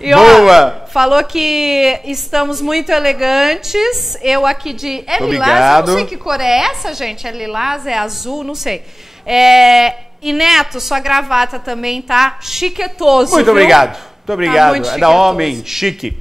E, ó, Boa! Falou que estamos muito elegantes. Eu aqui de. É lilás? não sei que cor é essa, gente. É lilás, é azul, não sei. É, E Neto, sua gravata também tá chiquetoso. Muito viu? obrigado. Muito tá obrigado. muito é da. Homem Chique.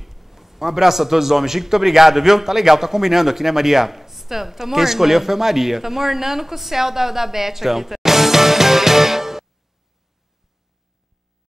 Um abraço a todos os homens chique. Muito obrigado, viu? Tá legal, tá combinando aqui, né, Maria? Estamos, Quem Quem escolheu foi a Maria. Estamos ornando com o céu da, da Beth aqui aqui